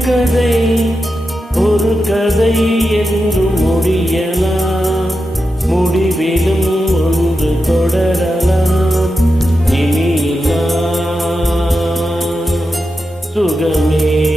கதை ஒரு கதை என்று முடியலாம். முடிவிலும் ஒன்று தொடரலாம். இனி சுகமே.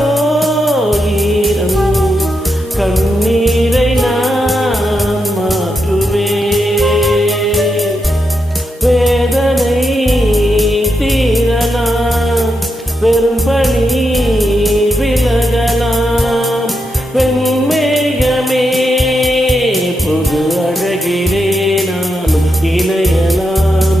இணையலாம்.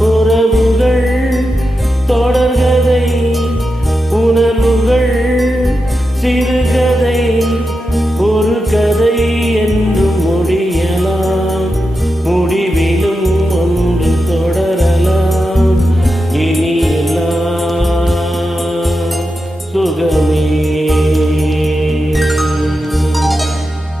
உறவுகள் தொடர்கதை உணர்வுகள் சிறு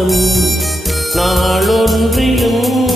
ஆனந்தம் நாளொன்றிலும்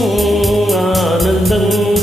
ஆனந்தம்.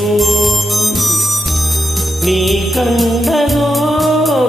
நீ கண்டதோ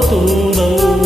துன்பம்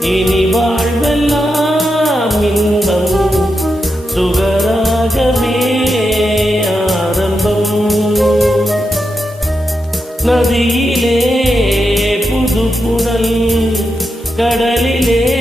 இனி வாழ்வெல்லாம் இன்பம். சுகராகவே ஆரம்பம். நதியிலே புது புனல் கடலிலே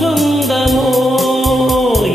சொந்தமோ?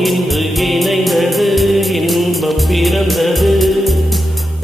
இன்று இணைந்தது இன்பம் பிறந்தது.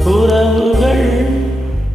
உறவுகள்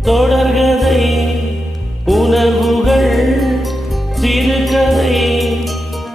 தொடர்கதை உணர்வுகள் சிறுகதை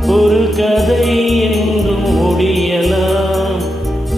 ஒரு கதை என்றும் முடியலாம்.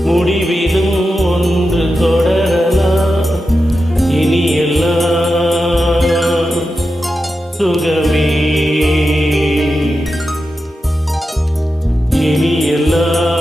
முடிவிலும் ஒன்று தொடரலாம். இனி எல்லாம் சுகமே. இனி